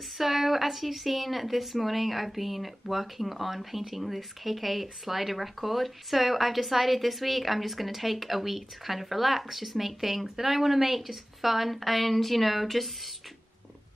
so as you've seen this morning I've been working on painting this KK slider record. So I've decided this week I'm just going to take a week to kind of relax, just make things that I want to make, just fun and you know just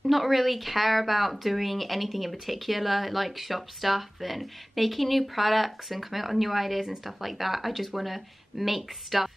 not really care about doing anything in particular like shop stuff and making new products and coming up with new ideas and stuff like that. I just want to make stuff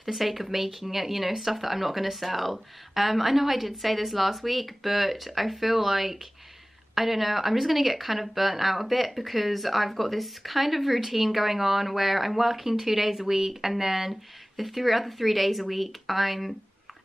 for the sake of making it, you know, stuff that I'm not going to sell. Um, I know I did say this last week, but I feel like, I don't know, I'm just going to get kind of burnt out a bit because I've got this kind of routine going on where I'm working two days a week and then the three other three days a week I'm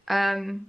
um,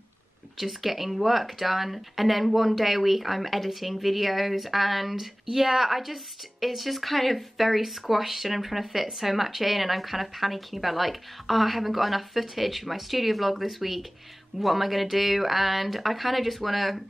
just getting work done. And then one day a week I'm editing videos. And yeah I just it's just kind of very squashed and I'm trying to fit so much in. And I'm kind of panicking about like oh I haven't got enough footage for my studio vlog this week. What am I gonna do? And I kind of just want to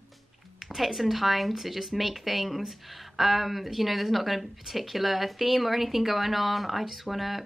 take some time to just make things. Um, you know there's not going to be a particular theme or anything going on. I just want to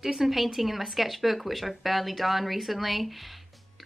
do some painting in my sketchbook which I've barely done recently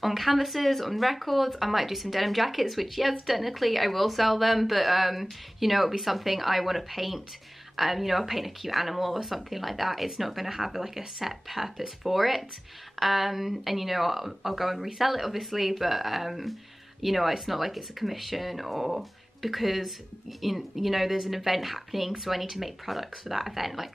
on canvases, on records. I might do some denim jackets, which yes, technically I will sell them, but um, you know, it'll be something I want to paint. Um, you know, I'll paint a cute animal or something like that. It's not going to have like a set purpose for it. Um, and you know, I'll, I'll, go and resell it obviously, but um, you know, it's not like it's a commission or because in, you know there's an event happening so I need to make products for that event like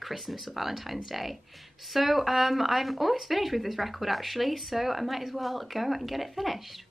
Christmas or Valentine's Day. So um, I'm almost finished with this record actually so I might as well go and get it finished.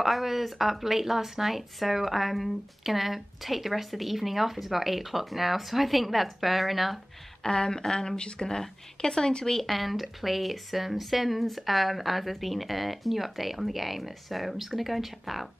I was up late last night, so I'm gonna take the rest of the evening off. It's about eight o'clock now, so I think that's fair enough. Um, and I'm just gonna get something to eat and play some Sims um, as there's been a new update on the game. So I'm just gonna go and check that out.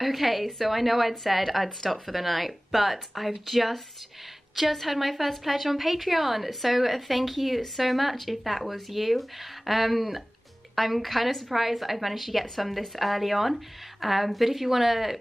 Okay, so I know I'd said I'd stop for the night, but I've just just had my first pledge on Patreon. So thank you so much if that was you. Um, I'm kind of surprised that I've managed to get some this early on. Um, but if you want to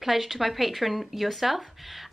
pledge to my Patreon yourself,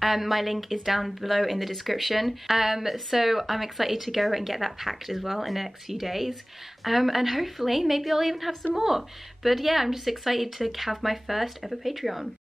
um, my link is down below in the description. Um, so I'm excited to go and get that packed as well in the next few days. Um, and hopefully, maybe I'll even have some more. But yeah, I'm just excited to have my first ever Patreon.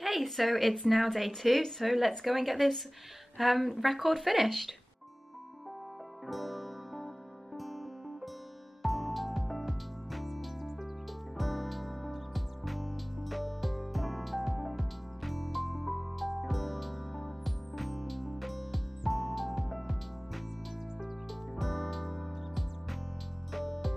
Okay, so it's now day two, so let's go and get this um, record finished.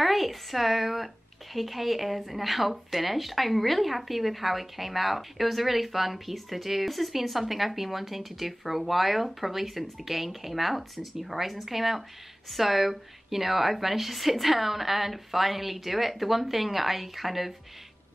Alright, so KK is now finished. I'm really happy with how it came out. It was a really fun piece to do. This has been something I've been wanting to do for a while, probably since the game came out, since New Horizons came out. So, you know, I've managed to sit down and finally do it. The one thing I kind of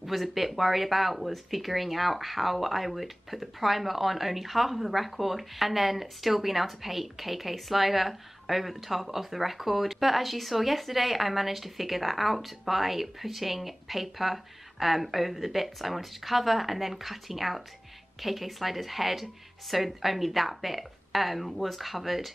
was a bit worried about was figuring out how I would put the primer on only half of the record and then still being able to paint KK Slider over the top of the record. But as you saw yesterday, I managed to figure that out by putting paper um, over the bits I wanted to cover and then cutting out KK Slider's head so only that bit um, was covered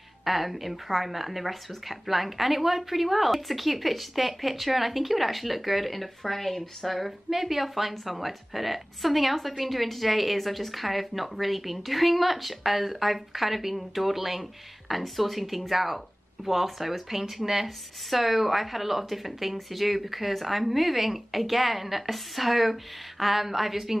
um, in primer and the rest was kept blank and it worked pretty well. It's a cute picture, picture and I think it would actually look good in a frame so maybe I'll find somewhere to put it. Something else I've been doing today is I've just kind of not really been doing much as I've kind of been dawdling and sorting things out whilst I was painting this. So I've had a lot of different things to do because I'm moving again. So um, I've just been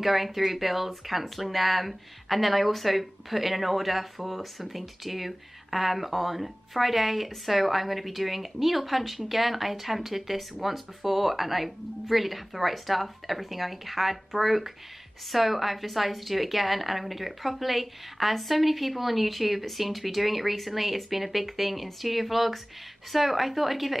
going through bills, cancelling them. And then I also put in an order for something to do um, on Friday. So I'm going to be doing needle punching again. I attempted this once before and I really didn't have the right stuff. Everything I had broke. So I've decided to do it again and I'm going to do it properly. As so many people on YouTube seem to be doing it recently, it's been a big thing in studio vlogs. So I thought I'd give it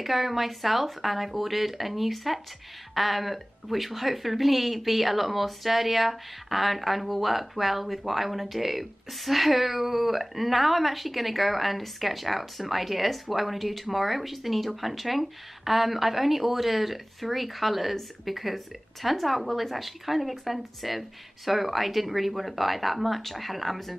a go myself and I've ordered a new set um, which will hopefully be a lot more sturdier and, and will work well with what I want to do. So now I'm actually going to go and sketch out some ideas for what I want to do tomorrow, which is the needle punching. Um, I've only ordered three colours because it turns out wool is actually kind of expensive, so I didn't really want to buy that much. I had an Amazon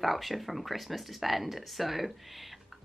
voucher from Christmas to spend, so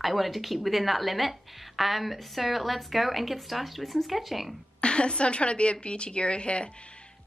I wanted to keep within that limit. Um, so let's go and get started with some sketching. so I'm trying to be a beauty guru here,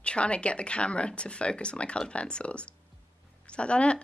trying to get the camera to focus on my coloured pencils. Has that done it?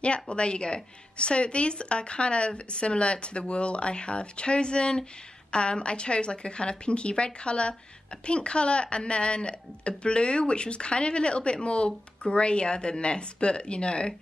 Yeah, well there you go. So these are kind of similar to the wool I have chosen. Um, I chose like a kind of pinky red colour, a pink colour, and then a blue, which was kind of a little bit more grayer than this, but you know,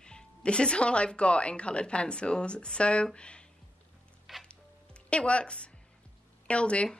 this is all I've got in coloured pencils. So it works. It'll do.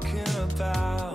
talking about.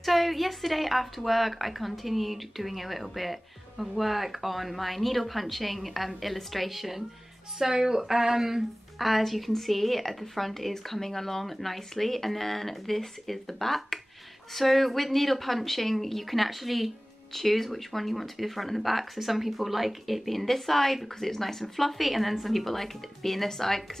So yesterday after work, I continued doing a little bit of work on my needle punching um, illustration. So um, as you can see, the front is coming along nicely and then this is the back. So with needle punching, you can actually choose which one you want to be the front and the back. So some people like it being this side because it's nice and fluffy and then some people like it being this side because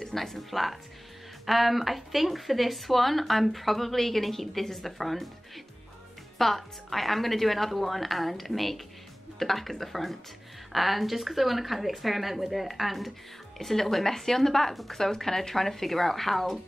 it's nice and flat. Um, I think for this one, I'm probably gonna keep this as the front, but I am gonna do another one and make the back as the front. Um, just because I want to kind of experiment with it and it's a little bit messy on the back because I was kind of trying to figure out how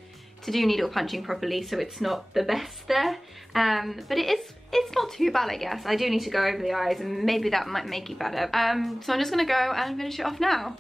to do needle punching properly so it's not the best there. Um, but it is, it's not too bad I guess. I do need to go over the eyes and maybe that might make it better. Um, so I'm just gonna go and finish it off now.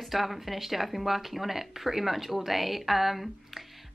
I still haven't finished it. I've been working on it pretty much all day. Um,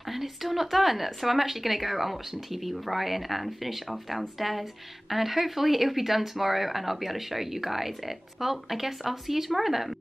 and it's still not done. So I'm actually gonna go and watch some TV with Ryan and finish it off downstairs. And hopefully it'll be done tomorrow and I'll be able to show you guys it. Well, I guess I'll see you tomorrow then.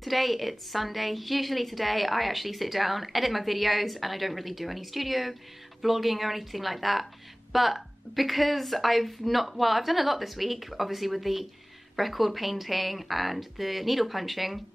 Today it's Sunday. Usually today I actually sit down, edit my videos and I don't really do any studio vlogging or anything like that. But because I've not, well I've done a lot this week, obviously with the record painting and the needle punching,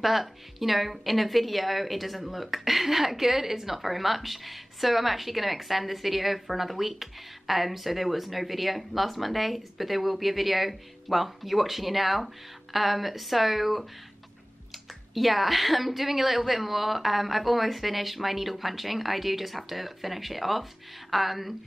but you know in a video it doesn't look that good. It's not very much. So i'm actually going to extend this video for another week. Um so there was no video last monday but there will be a video well you're watching it now. Um so yeah i'm doing a little bit more. Um i've almost finished my needle punching. I do just have to finish it off. Um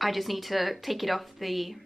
i just need to take it off the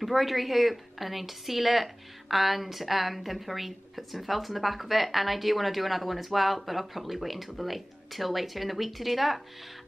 embroidery hoop. And I need to seal it and um, then probably put some felt on the back of it. And I do want to do another one as well but I'll probably wait until the late till later in the week to do that.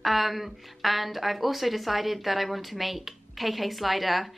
Um, and I've also decided that I want to make KK Slider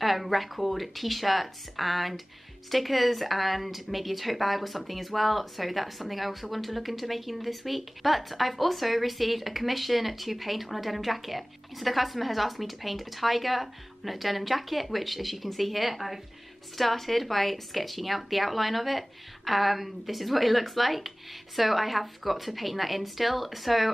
um, record t-shirts and stickers and maybe a tote bag or something as well. So that's something I also want to look into making this week. But I've also received a commission to paint on a denim jacket. So the customer has asked me to paint a tiger on a denim jacket which as you can see here I've started by sketching out the outline of it. Um, this is what it looks like. So I have got to paint that in still. So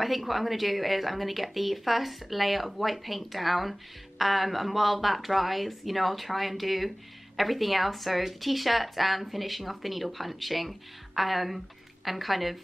I think what I'm going to do is I'm going to get the first layer of white paint down. Um, and while that dries you know I'll try and do everything else. So the t-shirts and finishing off the needle punching um, and kind of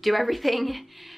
do everything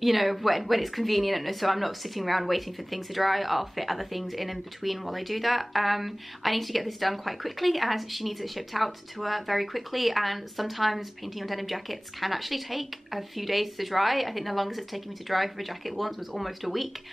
you know when, when it's convenient so I'm not sitting around waiting for things to dry I'll fit other things in in between while I do that. Um, I need to get this done quite quickly as she needs it shipped out to her very quickly and sometimes painting on denim jackets can actually take a few days to dry. I think the longest it's taken me to dry for a jacket once was almost a week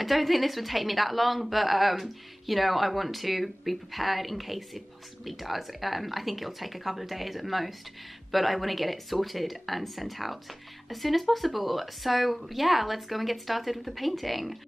I don't think this would take me that long, but um, you know, I want to be prepared in case it possibly does. Um, I think it'll take a couple of days at most, but I want to get it sorted and sent out as soon as possible. So yeah, let's go and get started with the painting.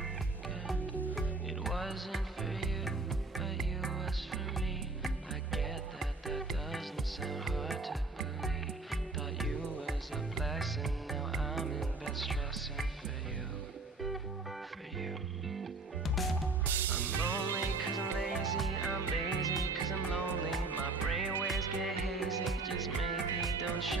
Don't shut.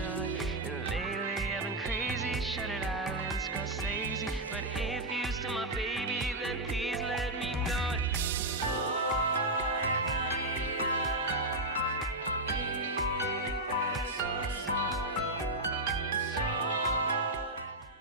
And lately I've been crazy, shut it island, Scorsese. But if you still my baby, then please let me know it.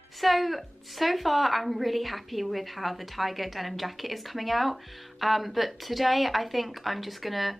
So, so far I'm really happy with how the tiger denim jacket is coming out. Um, but today I think I'm just gonna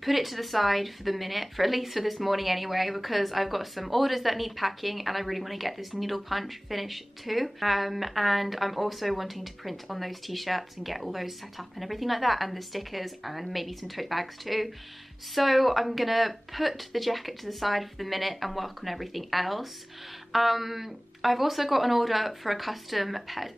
put it to the side for the minute, for at least for this morning anyway, because I've got some orders that need packing and I really wanna get this needle punch finish too. Um, and I'm also wanting to print on those t-shirts and get all those set up and everything like that, and the stickers and maybe some tote bags too. So I'm gonna put the jacket to the side for the minute and work on everything else. Um, I've also got an order for a custom pet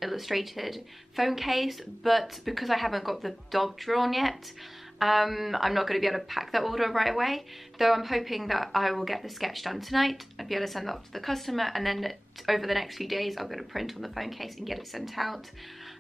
illustrated phone case, but because I haven't got the dog drawn yet, um, I'm not going to be able to pack that order right away, though I'm hoping that I will get the sketch done tonight. I'll be able to send that off to the customer and then over the next few days I'll go to print on the phone case and get it sent out.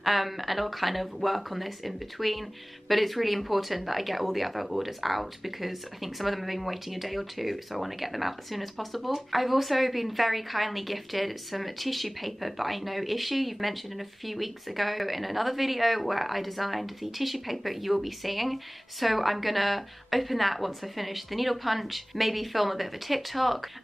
Um, and I'll kind of work on this in between. But it's really important that I get all the other orders out because I think some of them have been waiting a day or two, so I want to get them out as soon as possible. I've also been very kindly gifted some tissue paper by noissue. You've mentioned in a few weeks ago in another video where I designed the tissue paper you will be seeing. So I'm gonna open that once I finish the needle punch, maybe film a bit of a TikTok,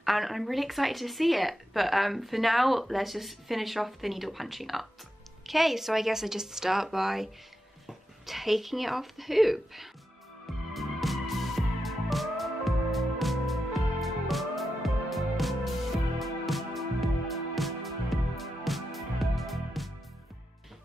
and I'm really excited to see it. But um, for now, let's just finish off the needle punching up. Okay, so I guess I just start by taking it off the hoop.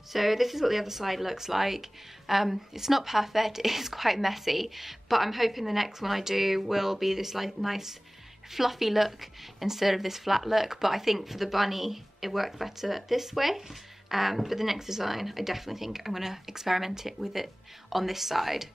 So this is what the other side looks like. Um, it's not perfect, it is quite messy, but I'm hoping the next one I do will be this like nice fluffy look instead of this flat look, but I think for the bunny it worked better this way. Um, but the next design, I definitely think I'm gonna experiment it with it on this side.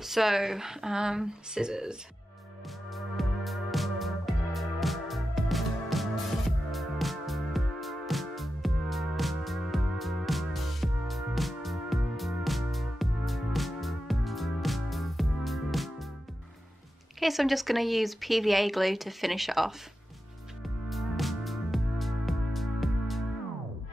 So, um, scissors. Okay, so I'm just gonna use PVA glue to finish it off.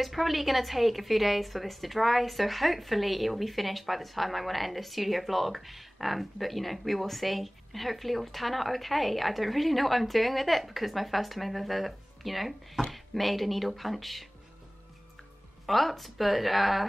It's probably going to take a few days for this to dry, so hopefully it will be finished by the time I want to end the studio vlog, um, but you know, we will see. And hopefully it will turn out okay. I don't really know what I'm doing with it because my first time I've ever, you know, made a needle punch art, but uh,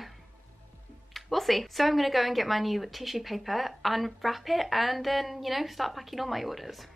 we'll see. So I'm going to go and get my new tissue paper, unwrap it, and then, you know, start packing all my orders.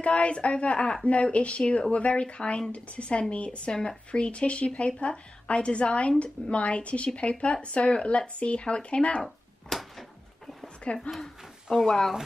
The guys over at noissue were very kind to send me some free tissue paper. I designed my tissue paper, so let's see how it came out. Okay, let's go. Oh wow.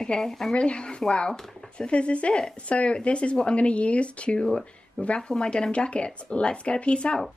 Okay, I'm really, wow. So this is it. So this is what I'm gonna use to wrap all my denim jackets. Let's get a piece out.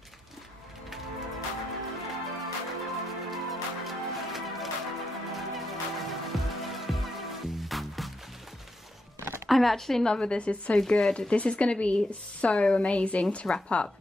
I'm actually in love with this, it's so good. This is gonna be so amazing to wrap up,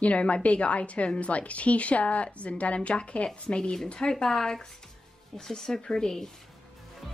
you know, my bigger items like t-shirts and denim jackets, maybe even tote bags. It's just so pretty.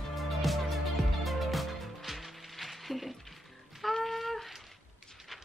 ah,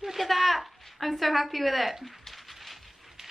look at that. I'm so happy with it.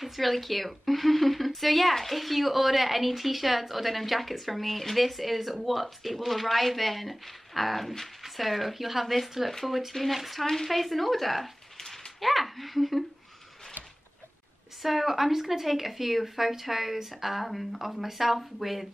It's really cute. so yeah, if you order any t-shirts or denim jackets from me, this is what it will arrive in. Um, so you'll have this to look forward to next time place an order. Yeah. so I'm just gonna take a few photos um, of myself with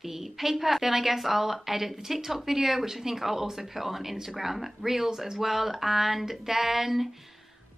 the paper. Then I guess I'll edit the TikTok video, which I think I'll also put on Instagram Reels as well. And then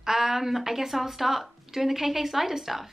um, I guess I'll start doing the KK slider stuff.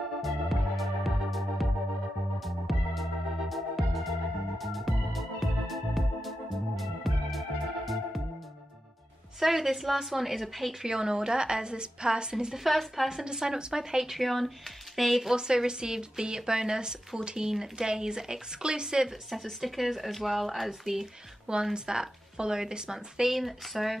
So this last one is a Patreon order as this person is the first person to sign up to my Patreon. They've also received the bonus 14 days exclusive set of stickers as well as the ones that follow this month's theme. So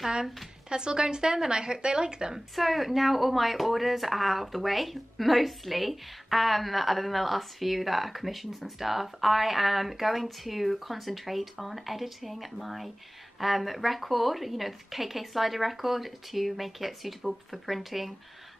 um, that's all going to them and I hope they like them. So now all my orders are out of the way, mostly, um, other than the last few that are commissions and stuff. I am going to concentrate on editing my um, record, you know, the KK slider record to make it suitable for printing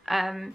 um,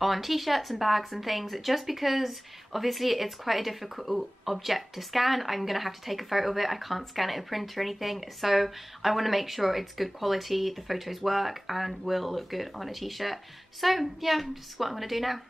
on t-shirts and bags and things. Just because obviously it's quite a difficult object to scan I'm gonna have to take a photo of it. I can't scan it in print or anything. So I want to make sure it's good quality the photos work and will look good on a t-shirt. So yeah just what I'm gonna do now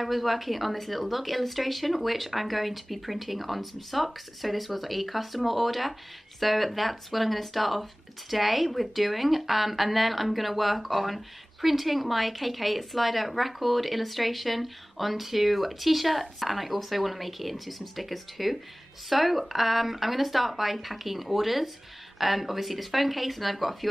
I was working on this little dog illustration which I'm going to be printing on some socks. So this was a customer order. So that's what I'm going to start off today with doing. Um, and then I'm going to work on printing my KK slider record illustration onto t-shirts and I also want to make it into some stickers too. So um, I'm going to start by packing orders. Um, obviously this phone case and I've got a few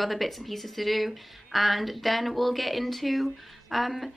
other bits and pieces to do and then we'll get into um,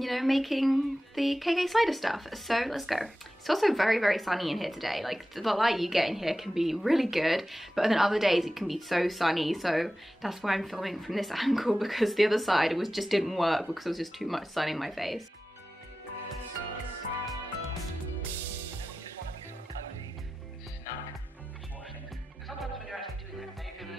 you know, making the KK slider stuff. So let's go. It's also very, very sunny in here today. Like the light you get in here can be really good, but then other days it can be so sunny. So that's why I'm filming from this angle because the other side it was just didn't work because it was just too much sun in my face.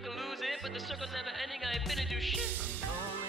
Fucking lose it, but the circle's never ending. I ain't finna do shit.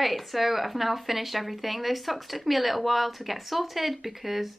Alright, so I've now finished everything. Those socks took me a little while to get sorted because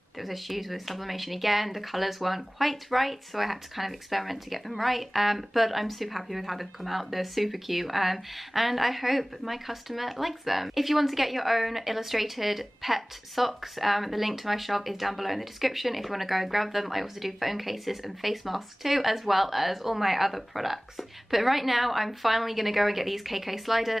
there was issues with sublimation again. The colours weren't quite right, so I had to kind of experiment to get them right. Um, but I'm super happy with how they've come out. They're super cute, um, and I hope my customer likes them. If you want to get your own illustrated pet socks, um, the link to my shop is down below in the description. If you want to go and grab them, I also do phone cases and face masks too, as well as all my other products. But right now, I'm finally going to go and get these KK Slider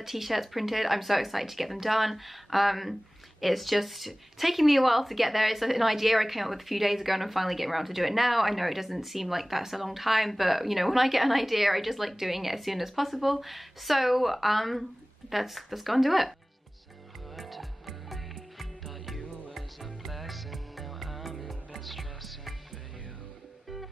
t-shirts printed. I'm so excited to get them done. Um, it's just taking me a while to get there. It's an idea I came up with a few days ago and I'm finally getting around to do it now. I know it doesn't seem like that's a long time, but you know, when I get an idea, I just like doing it as soon as possible. So um, let's, let's go and do it.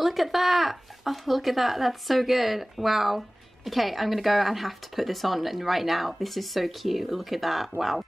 Look at that. Oh, look at that. That's so good. Wow. Okay, I'm gonna go and have to put this on and right now. This is so cute. Look at that. Wow.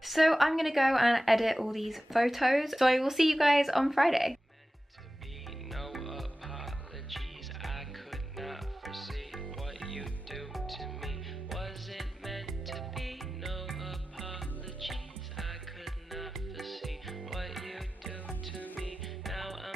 So I'm gonna go and edit all these photos. So I will see you guys on Friday.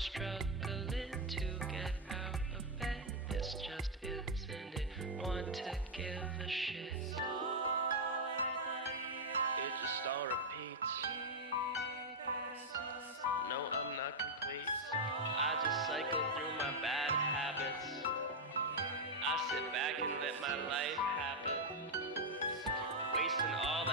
I'm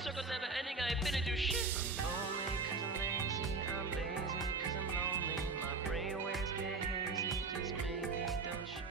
circle's never ending. I ain't finna do shit. I'm lonely cause I'm lazy. I'm lazy cause I'm lonely. My brain waves get hazy. Just maybe don't shut.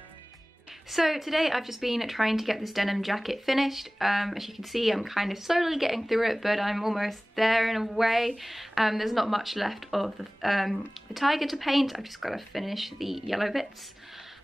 So today I've just been trying to get this denim jacket finished. Um, as you can see, I'm kind of slowly getting through it, but I'm almost there in a way. Um, there's not much left of the, um, the tiger to paint. I've just got to finish the yellow bits.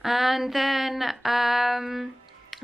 And then um,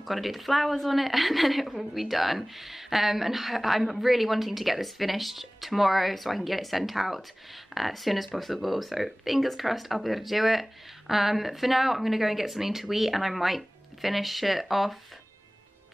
I've got to do the flowers on it and then it will be done. Um, and I'm really wanting to get this finished tomorrow so I can get it sent out uh, as soon as possible. So fingers crossed I'll be able to do it. Um, for now, I'm going to go and get something to eat and I might finish it off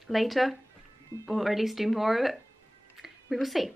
later or at least do more of it. We will see.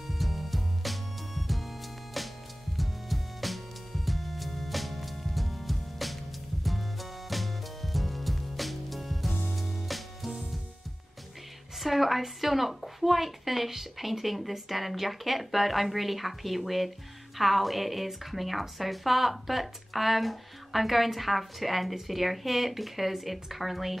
So I've still not quite finished painting this denim jacket, but I'm really happy with how it is coming out so far. But um, I'm going to have to end this video here because it's currently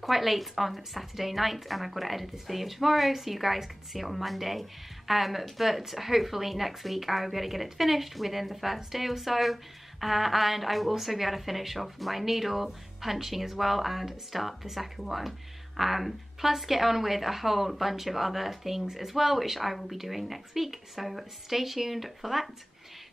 quite late on Saturday night and I've got to edit this video tomorrow so you guys can see it on Monday. Um, but hopefully next week I will be able to get it finished within the first day or so. Uh, and I will also be able to finish off my needle punching as well and start the second one. Um, plus get on with a whole bunch of other things as well, which I will be doing next week. So stay tuned for that.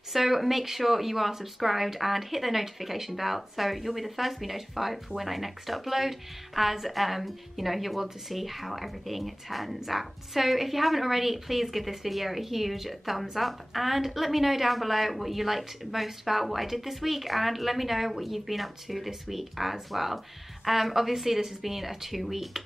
So make sure you are subscribed and hit the notification bell so you'll be the first to be notified for when I next upload as um, you know you'll want to see how everything turns out. So if you haven't already please give this video a huge thumbs up and let me know down below what you liked most about what I did this week and let me know what you've been up to this week as well. Um, obviously this has been a two week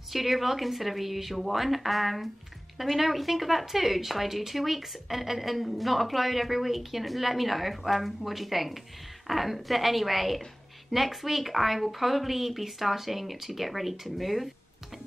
studio vlog instead of a usual one. Um, let me know what you think of that too. Shall I do two weeks and, and, and not upload every week? You know, let me know. Um, what do you think? Um, but anyway, next week I will probably be starting to get ready to move.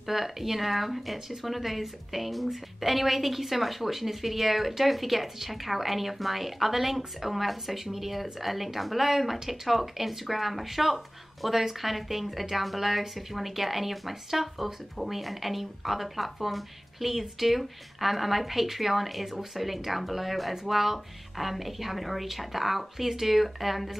But you know it's just one of those things. But anyway thank you so much for watching this video. Don't forget to check out any of my other links. All my other social medias are linked down below. My tiktok instagram my shop all those kind of things are down below. So if you want to get any of my stuff or support me on any other platform please do. Um, and my patreon is also linked down below as well. Um, if you haven't already checked that out please do. Um, there's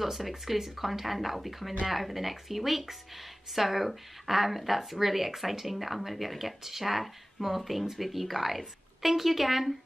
lots of exclusive content that will be coming there over the next few weeks so um, that's really exciting that I'm going to be able to get to share more things with you guys. Thank you again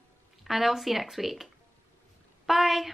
and I'll see you next week. Bye!